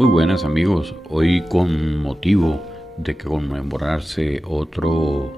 Muy buenas amigos, hoy con motivo de conmemorarse otro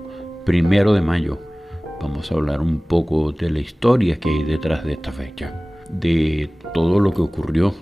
primero de mayo, vamos a hablar un poco de la historia que hay detrás de esta fecha, de todo lo que ocurrió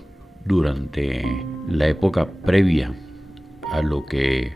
durante la época previa a lo que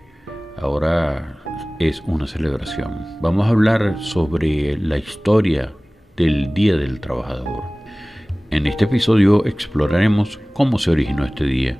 ahora es una celebración. Vamos a hablar sobre la historia del Día del Trabajador. En este episodio exploraremos cómo se originó este día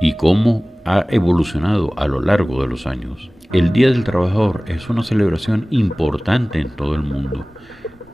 y cómo ha evolucionado a lo largo de los años. El Día del Trabajador es una celebración importante en todo el mundo,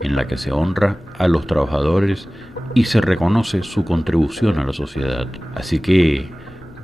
en la que se honra a los trabajadores y se reconoce su contribución a la sociedad. Así que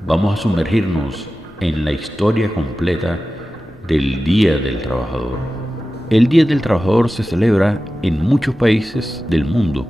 vamos a sumergirnos en la historia completa del Día del Trabajador. El Día del Trabajador se celebra en muchos países del mundo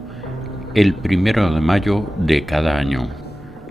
el primero de mayo de cada año.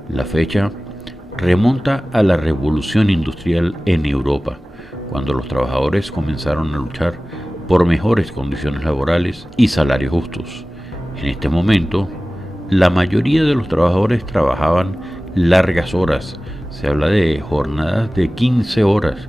La fecha remonta a la revolución industrial en Europa, cuando los trabajadores comenzaron a luchar por mejores condiciones laborales y salarios justos. En este momento, la mayoría de los trabajadores trabajaban largas horas, se habla de jornadas de 15 horas,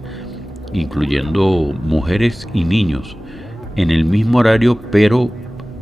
incluyendo mujeres y niños, en el mismo horario, pero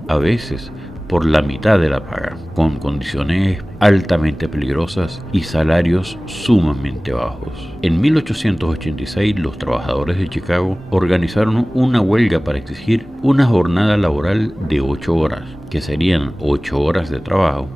a veces por la mitad de la paga, con condiciones altamente peligrosas y salarios sumamente bajos. En 1886 los trabajadores de Chicago organizaron una huelga para exigir una jornada laboral de 8 horas, que serían 8 horas de trabajo,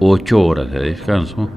8 horas de descanso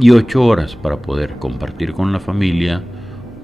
y 8 horas para poder compartir con la familia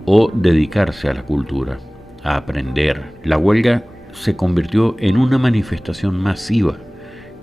o dedicarse a la cultura, a aprender. La huelga se convirtió en una manifestación masiva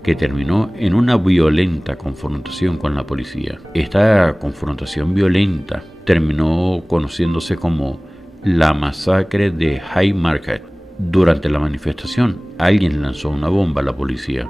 que terminó en una violenta confrontación con la policía. Esta confrontación violenta terminó conociéndose como la masacre de High Market. Durante la manifestación, alguien lanzó una bomba a la policía,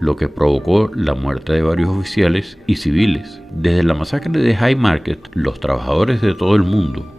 lo que provocó la muerte de varios oficiales y civiles. Desde la masacre de High Market, los trabajadores de todo el mundo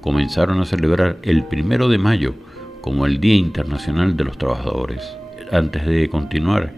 comenzaron a celebrar el primero de mayo como el Día Internacional de los Trabajadores. Antes de continuar,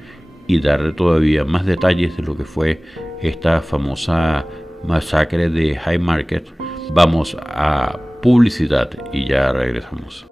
y dar todavía más detalles de lo que fue esta famosa masacre de High Market, vamos a publicidad y ya regresamos.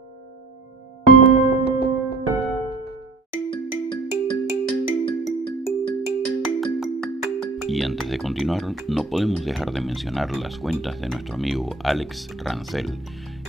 Y antes de continuar, no podemos dejar de mencionar las cuentas de nuestro amigo Alex Rancel,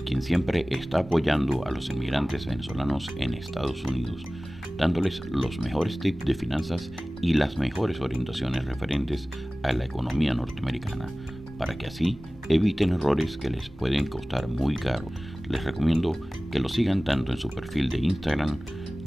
quien siempre está apoyando a los inmigrantes venezolanos en Estados Unidos dándoles los mejores tips de finanzas y las mejores orientaciones referentes a la economía norteamericana, para que así eviten errores que les pueden costar muy caro. Les recomiendo que lo sigan tanto en su perfil de Instagram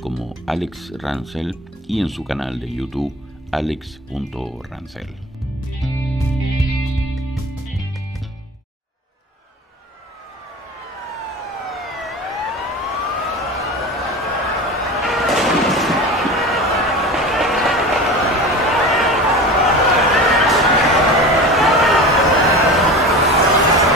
como Alex Rancel y en su canal de YouTube alex.rancel.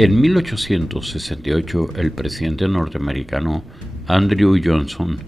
En 1868, el presidente norteamericano Andrew Johnson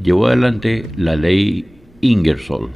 llevó adelante la ley Ingersoll,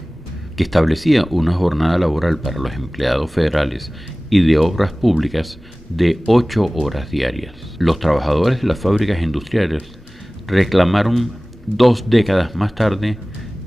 que establecía una jornada laboral para los empleados federales y de obras públicas de 8 horas diarias. Los trabajadores de las fábricas industriales reclamaron dos décadas más tarde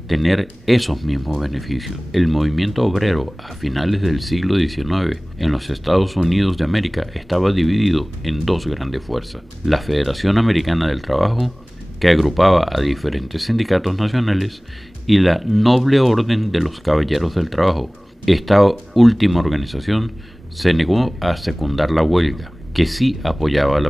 tener esos mismos beneficios. El movimiento obrero a finales del siglo XIX en los Estados Unidos de América estaba dividido en dos grandes fuerzas. La Federación Americana del Trabajo, que agrupaba a diferentes sindicatos nacionales, y la Noble Orden de los Caballeros del Trabajo. Esta última organización se negó a secundar la huelga, que sí apoyaba la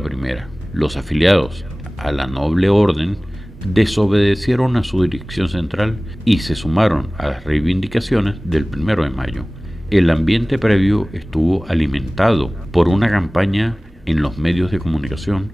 primera. Los afiliados a la Noble Orden desobedecieron a su dirección central y se sumaron a las reivindicaciones del primero de mayo. El ambiente previo estuvo alimentado por una campaña en los medios de comunicación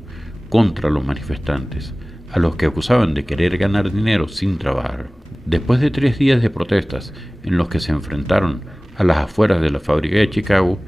contra los manifestantes, a los que acusaban de querer ganar dinero sin trabajar. Después de tres días de protestas en los que se enfrentaron a las afueras de la fábrica de Chicago,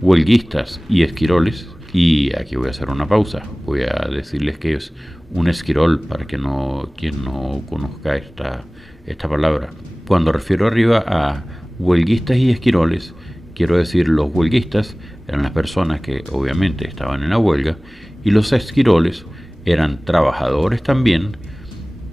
huelguistas y esquiroles, y aquí voy a hacer una pausa, voy a decirles que es un esquirol para que no, quien no conozca esta, esta palabra. Cuando refiero arriba a huelguistas y esquiroles, quiero decir los huelguistas eran las personas que obviamente estaban en la huelga y los esquiroles eran trabajadores también,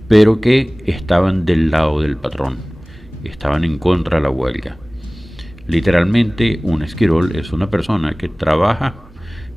pero que estaban del lado del patrón, estaban en contra de la huelga. Literalmente un esquirol es una persona que trabaja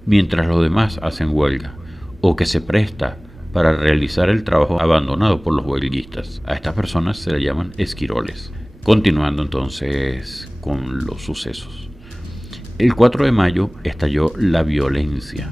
mientras los demás hacen huelga o que se presta para realizar el trabajo abandonado por los huelguistas. A estas personas se le llaman esquiroles. Continuando entonces con los sucesos. El 4 de mayo estalló la violencia.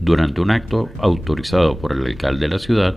Durante un acto autorizado por el alcalde de la ciudad,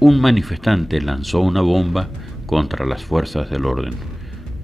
un manifestante lanzó una bomba contra las fuerzas del orden.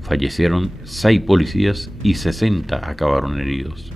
Fallecieron seis policías y 60 acabaron heridos.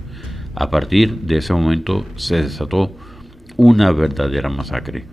A partir de ese momento se desató una verdadera masacre.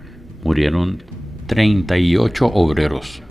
Murieron 38 obreros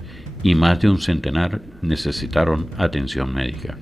y más de un centenar necesitaron atención médica.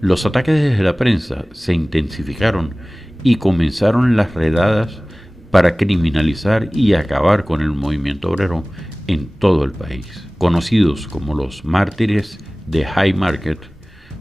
Los ataques desde la prensa se intensificaron y comenzaron las redadas para criminalizar y acabar con el movimiento obrero en todo el país. Conocidos como los mártires de High Market,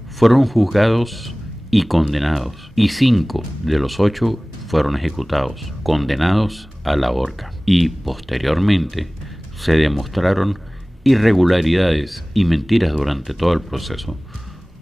fueron juzgados y condenados, y cinco de los ocho fueron ejecutados, condenados a la horca. Y posteriormente se demostraron irregularidades y mentiras durante todo el proceso.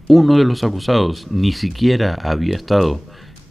Uno de los acusados ni siquiera había estado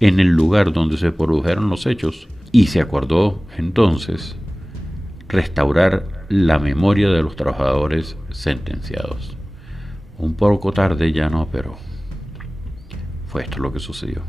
en el lugar donde se produjeron los hechos y se acordó entonces restaurar la memoria de los trabajadores sentenciados. Un poco tarde ya no, pero fue esto lo que sucedió.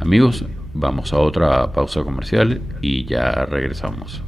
Amigos, vamos a otra pausa comercial y ya regresamos.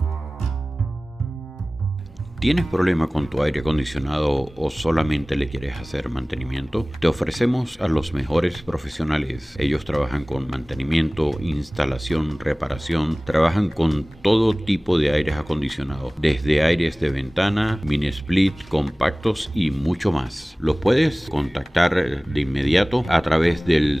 ¿Tienes problema con tu aire acondicionado o solamente le quieres hacer mantenimiento? Te ofrecemos a los mejores profesionales. Ellos trabajan con mantenimiento, instalación, reparación, trabajan con todo tipo de aires acondicionados, desde aires de ventana, mini split, compactos y mucho más. Los puedes contactar de inmediato a través del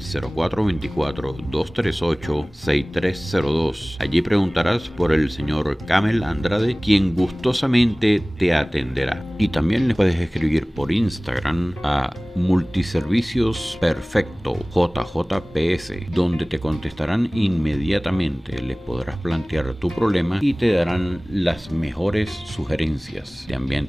0424-238-6302. Allí preguntarás por el señor Camel Andrade, quien gustosamente te atenderá. Y también le puedes escribir por Instagram a Multiservicios Perfecto JJPS, donde te contestarán inmediatamente. Les podrás plantear tu problema y te darán las mejores sugerencias. También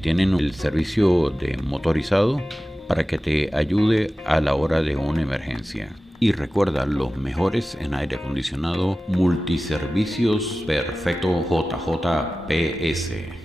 tienen el servicio de motorizado para que te ayude a la hora de una emergencia. Y recuerda, los mejores en aire acondicionado, multiservicios perfecto JJPS.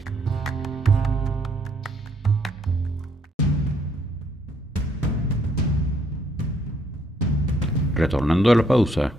Retornando a la pausa,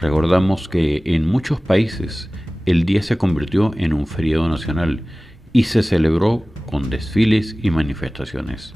recordamos que en muchos países el día se convirtió en un feriado nacional y se celebró con desfiles y manifestaciones.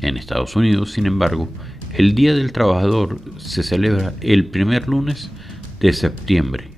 En Estados Unidos, sin embargo, el Día del Trabajador se celebra el primer lunes de septiembre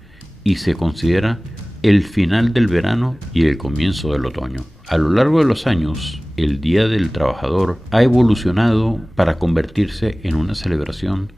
y se considera el final del verano y el comienzo del otoño. A lo largo de los años, el Día del Trabajador ha evolucionado para convertirse en una celebración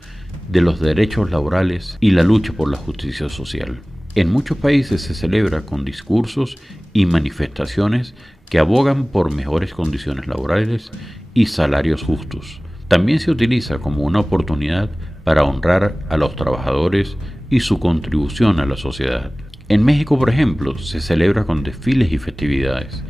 de los derechos laborales y la lucha por la justicia social. En muchos países se celebra con discursos y manifestaciones que abogan por mejores condiciones laborales y salarios justos, también se utiliza como una oportunidad para honrar a los trabajadores y su contribución a la sociedad. En México, por ejemplo, se celebra con desfiles y festividades,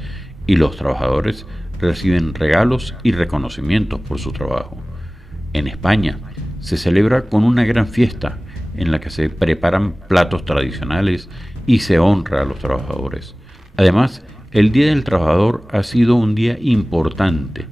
y los trabajadores reciben regalos y reconocimientos por su trabajo. En España se celebra con una gran fiesta en la que se preparan platos tradicionales y se honra a los trabajadores. Además, el Día del Trabajador ha sido un día importante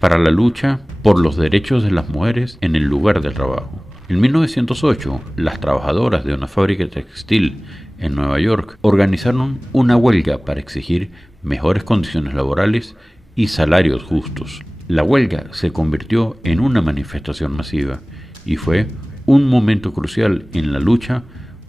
para la lucha por los derechos de las mujeres en el lugar de trabajo. En 1908, las trabajadoras de una fábrica textil en Nueva York organizaron una huelga para exigir mejores condiciones laborales y salarios justos. La huelga se convirtió en una manifestación masiva y fue un momento crucial en la lucha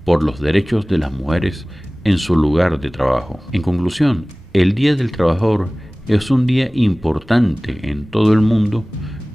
por los derechos de las mujeres en su lugar de trabajo. En conclusión, el Día del Trabajador es un día importante en todo el mundo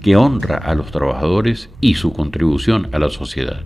que honra a los trabajadores y su contribución a la sociedad.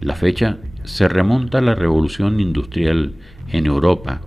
La fecha se remonta a la revolución industrial en Europa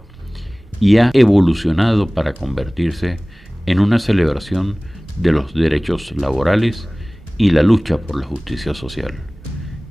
y ha evolucionado para convertirse en una celebración de los derechos laborales y la lucha por la justicia social.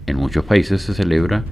En muchos países se celebra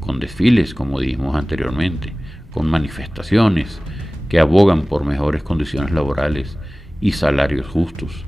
con desfiles, como dijimos anteriormente, con manifestaciones que abogan por mejores condiciones laborales y salarios justos.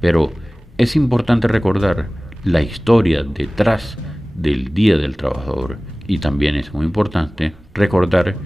Pero es importante recordar la historia detrás del Día del Trabajador y también es muy importante recordar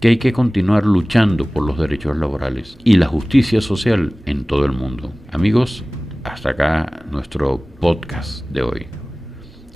que hay que continuar luchando por los derechos laborales y la justicia social en todo el mundo. Amigos, hasta acá nuestro podcast de hoy.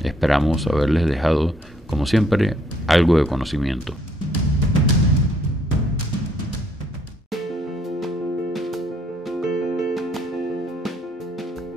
Esperamos haberles dejado, como siempre, algo de conocimiento.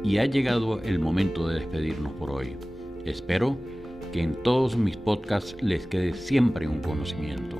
Y ha llegado el momento de despedirnos por hoy. Espero que en todos mis podcasts les quede siempre un conocimiento.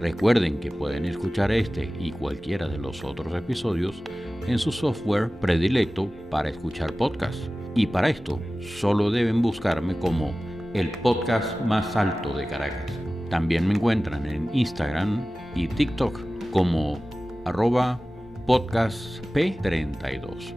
Recuerden que pueden escuchar este y cualquiera de los otros episodios en su software predilecto para escuchar podcasts. Y para esto solo deben buscarme como el podcast más alto de Caracas. También me encuentran en Instagram y TikTok como arroba podcastp32.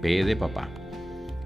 P de papá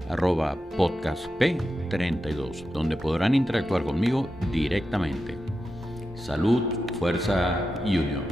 arroba podcastp32, donde podrán interactuar conmigo directamente. Salud, fuerza y unión.